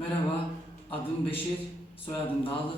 Merhaba, adım Beşir, soyadım Dağlı.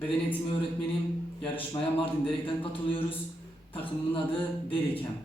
Beden eğitimi öğretmeniyim. Yarışmaya Mardin Derek'ten katılıyoruz. Takımımın adı Derikem.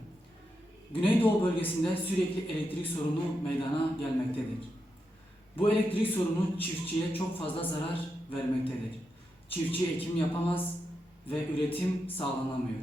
Güneydoğu bölgesinde sürekli elektrik sorunu meydana gelmektedir. Bu elektrik sorunu çiftçiye çok fazla zarar vermektedir. Çiftçi ekim yapamaz ve üretim sağlanamıyor.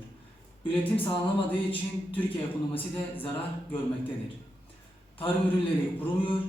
Üretim sağlanamadığı için Türkiye ekonomisi de zarar görmektedir. Tarım ürünleri kurumuyor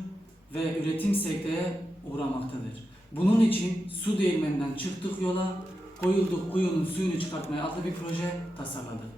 üretim sekteye uğramaktadır. Bunun için su değirmeninden çıktık yola, koyulduk kuyunun suyunu çıkartmaya adlı bir proje tasarladık.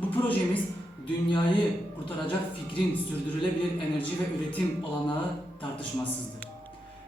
Bu projemiz dünyayı kurtaracak fikrin sürdürülebilir enerji ve üretim olanağı tartışmasızdır.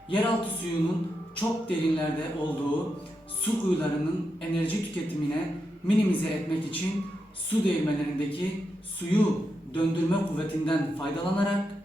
Yeraltı suyunun çok derinlerde olduğu su kuyularının enerji tüketimine minimize etmek için su değirmenlerindeki suyu döndürme kuvvetinden faydalanarak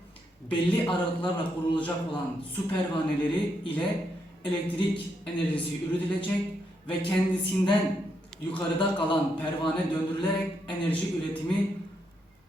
belli aralıklarla kurulacak olan su pervaneleri ile elektrik enerjisi üretilecek ve kendisinden yukarıda kalan pervane döndürülerek enerji üretimi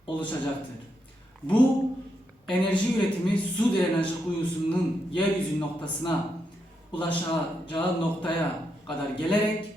oluşacaktır. Bu enerji üretimi su drenajı kuyusunun yeryüzü noktasına ulaşacağı noktaya kadar gelerek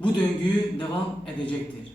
bu döngüyü devam edecektir.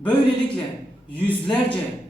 Böylelikle yüzlerce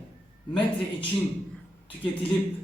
metre için tüketilip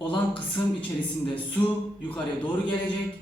olan kısım içerisinde su yukarıya doğru gelecek.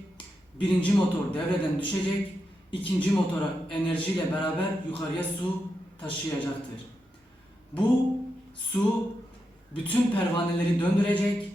Birinci motor devreden düşecek. ikinci motora enerjiyle beraber yukarıya su taşıyacaktır. Bu su bütün pervaneleri döndürecek.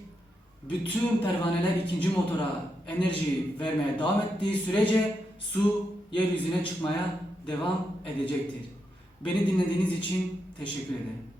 Bütün pervaneler ikinci motora enerji vermeye devam ettiği sürece su yeryüzüne çıkmaya devam edecektir. Beni dinlediğiniz için teşekkür ederim.